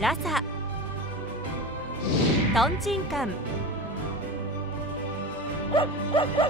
ラサトンチンカン。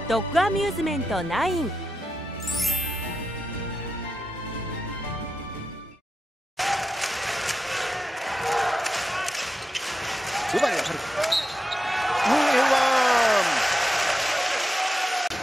ドッグアミューズメント9ルバに渡るうん N1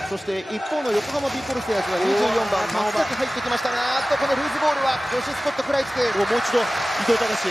そして一方の横浜ビーコルセアーズは24番松崎入ってきました。があっとこのルーズボールはジョシュ・スコット食らいつくもう一度伊藤隆。伊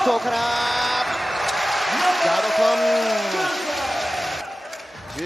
藤から。ガードソ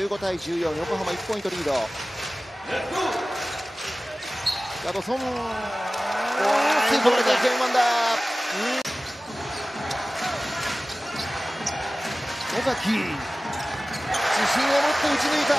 ン。15対14横浜1ポイントリード。ガードソン。ついこれでゲームワンだ尾崎。自信を持って打ち抜いた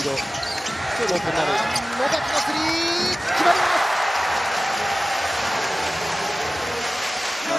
ードオープンなる野崎のスリー決まりま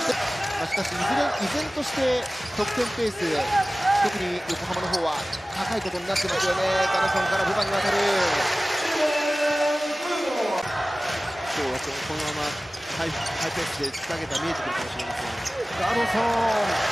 すまあしかしいずれ依然として得点ペース特に横浜の方は高いことになってますよね。ガナソンからブバに渡る今日はこのままハイハイペースでつなげた見えてくるかもしれません。ガロソン。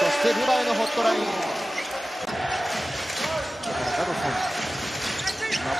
そしてルバイのホットライン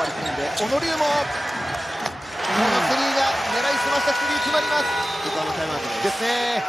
で小野龍もこのスリーが狙いすましたスリー決まります。ここのタイムアウトです。ね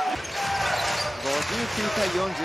59対481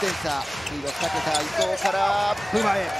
点差。スピード2桁伊藤から。ブマへ。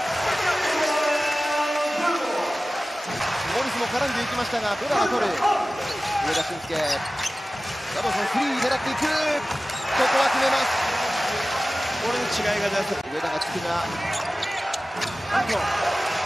モリスも絡んでいきましたがブラが取る。上田俊介。ラボソンスリー狙っていく。ここは決めます。これに違いが出せ上田がつくが。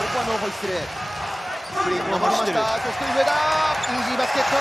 ここはノーホイッスル？スリ守りました。そして上田。イージーバスケット。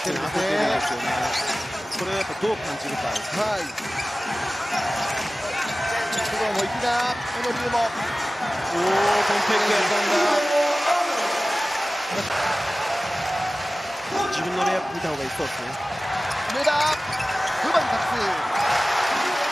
すよねこれをやっぱどう感じるか。はい。工藤も行きがこの龍もおおコンペック自分のレイアップ見た方がいいそうですね。上田。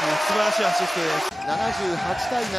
に素晴らしいアシストです78対72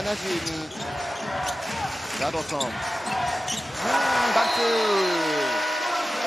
ガドソン。うんバンツ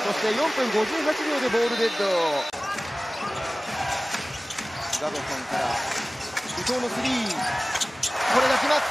そして4分58秒でボールデッドガドソンから伊藤のスリー。これがきます。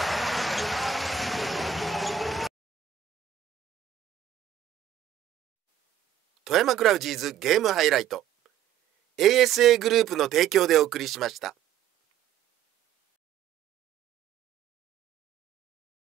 富山クラウジーズゲームハイライト。ASA グループの提供でお送りしました。